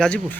গাজীপুর।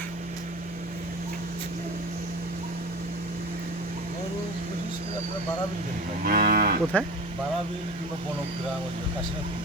কোথায়? বারাবিল কিংবা বনগ্রাম ওই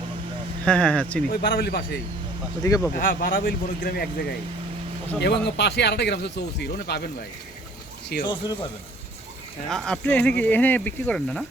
বনগ্রাম হ্যাঁ হ্যাঁ হ্যাঁ চিনি। ওই বারাবলি পাশেই। পাশে। ওদিকে পাবো। হ্যাঁ বারাবলি বনগ্রামে এক জায়গায়। এবং পাশে আরেকটা গ্রাম আছে পাবেন ভাই। পাবেন। আপনি এখানে কি এখানে বিক্রি করেন না না?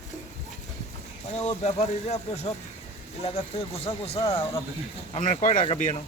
মানে ওর ব্যাপারীরা আপনার সব এলাকার থেকে গোছা গোছা ওরা বিক্রি আপনার কয় টাকা বিয়ানো?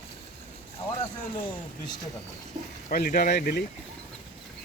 আমার আছে হলো বিশ টাকা। কয় লিটার আয় ডেলি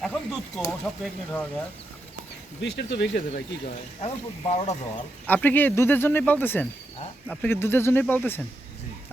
এখন দুধ কম সব প্রেগনেন্ট হয়ে গেছে বৃষ্টির তো বেশি ভাই কি কয়? এখন বারোটা দল আপনি কি দুধের জন্যই পালতেছেন? হ্যাঁ। আপনি কি দুধের জন্যই পালতেছেন?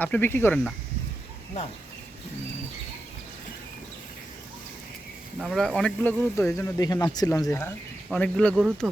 আপনি বিক্রি করেন না? না। আমরা অনেকগুলো গরু তো এই জন্য দেখে নামছিলাম যে হ্যাঁ। অনেকগুলো গরু তো।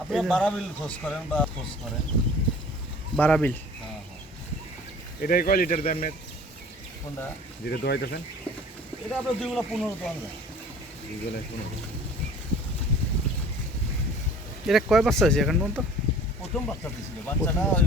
আপনারা বারাবিল খোঁজ করেন বা খোঁজ করেন। বারাবিল। হ্যাঁ হ্যাঁ। এটাই কয় লিটার দেন মেদ কোনটা? যেটা দোয়াইতেছেন? এটা আপনার দুইগুলো পনেরো তো আনবে এটা কয় বাচ্চা হয়েছে এখন পর্যন্ত? প্রথম বাচ্চা দিয়েছিল। বাচ্চাটা হয়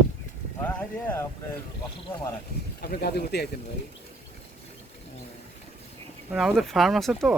আপনার অসুখ মারা আপনি গাদি আইতেন ভাই। মানে আমাদের ফার্ম আছে তো।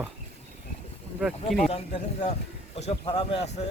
আমরা কিনি। দেখেন যা ওইসব ফার্মে আছে।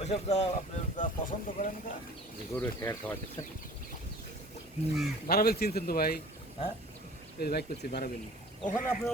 ওইসব যা আপনি যা পছন্দ করেন গরু খেয়ার চিনছেন তো ভাই। হ্যাঁ? এই বাইক করছি বারাবেল ওখানে আপনি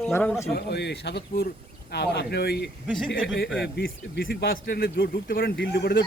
ওই সাদতপুর আপনি ওই। বিসিক বাস স্ট্যান্ডে ঢুকতে পারেন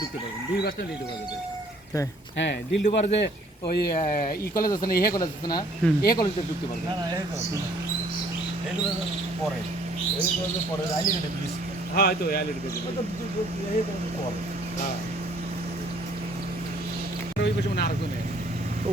ঢুকতে পারেন। দুই বাস স্ট্যান্ড হ্যাঁ যে ওই ই কলেজ আছে না ইহে কলেজ আছে না এ কলেজে ঢুকতে পারবেন পরে। হ্যাঁ তো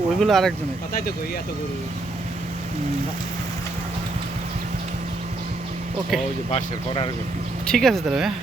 ওইগুলো আরেকজনের। তাই তো কই এত গরু। ওকে পরে ঠিক আছে তাহলে হ্যাঁ?